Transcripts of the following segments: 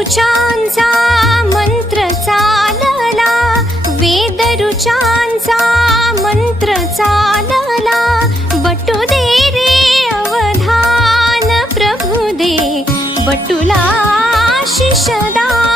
ऋचांचा मंत्र चालला. वेद ऋचांचा मंत्र चालला. बटू दे रे अवधान प्रभू दे. बटुला शिषदा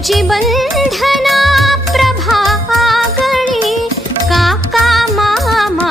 तुझी बंधना प्रभा काका मामा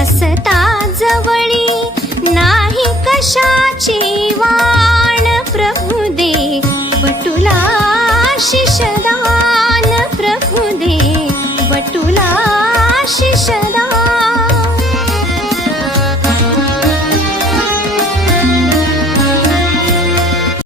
असता जवळी नाही कशाची वाण प्रभुदे पटुला